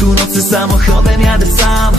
środku nocy samochodem jadę sam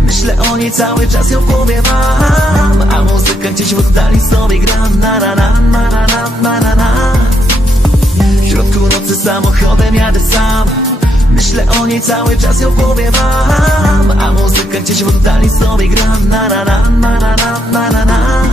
Myślę o niej cały czas ją w głowie mam A muzyka gdzieś w oddali sobie gra na na na na na na na na W środku nocy samochodem jadę sam Myślę o niej cały czas ją w głowie mam A muzyka gdzieś w oddali sobie gra na na na na na na na na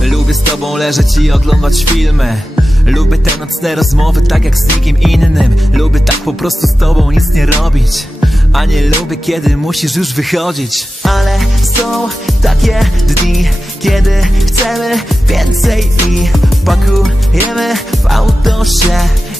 Lubię z tobą leżeć i oglądać filmy Lubię te nocne rozmowy tak jak z nikim innym. Lubię tak po prostu z tobą nic nie robić. A nie lubię kiedy musisz już wychodzić. Ale są takie dni kiedy chcemy więcej i Pakujemy w autosie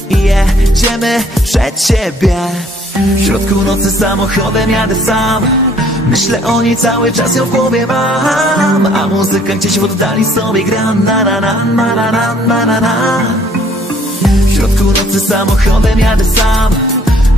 i jedziemy przed siebie. W środku nocy samochodem jadę sam Myślę o niej cały czas ją w głowie mam A muzyka gdzieś w oddali sobie gra na na na na na na na na na W środku nocy samochodem jadę sam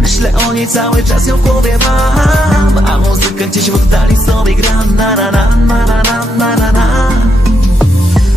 Myślę o niej cały czas ją w głowie mam A muzyka gdzieś w oddali sobie gra na na na na na na na na na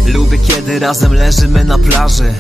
Lubię kiedy razem leżymy na plaży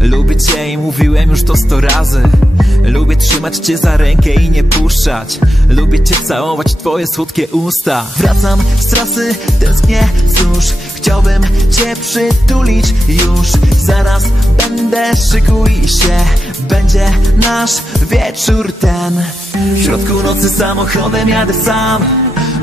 Lubię cię i mówiłem już to sto razy Lubię trzymać cię za rękę i nie Lubię cię całować, twoje słodkie usta. Wracam z trasy, tęsknię, cóż Chciałbym cię przytulić już. Zaraz będę, szykuj się Będzie nasz wieczór ten. W środku nocy samochodem jadę sam.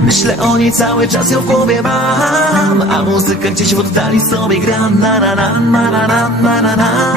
Myślę o niej cały czas ją w głowie mam. A muzyka gdzieś w oddali sobie gra Na na na na na na na na, na.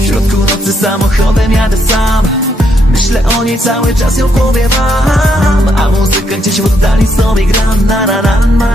W środku nocy samochodem jadę sam. Myślę o niej cały czas ją w głowie mam A muzykę gdzieś w oddali sobie gram. Na na na na.